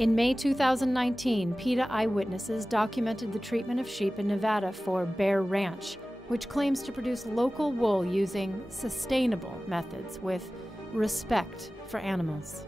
In May 2019, PETA eyewitnesses documented the treatment of sheep in Nevada for Bare Ranch, which claims to produce local wool using sustainable methods with respect for animals.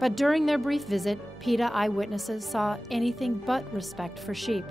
But during their brief visit, PETA eyewitnesses saw anything but respect for sheep.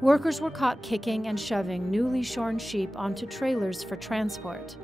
Workers were caught kicking and shoving newly shorn sheep onto trailers for transport.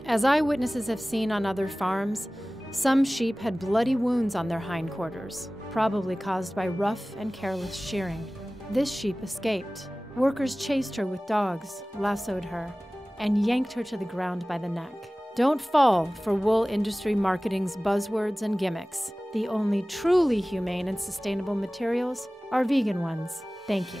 As eyewitnesses have seen on other farms, some sheep had bloody wounds on their hindquarters, probably caused by rough and careless shearing. This sheep escaped. Workers chased her with dogs, lassoed her, and yanked her to the ground by the neck. Don't fall for wool industry marketing's buzzwords and gimmicks. The only truly humane and sustainable materials are vegan ones. Thank you.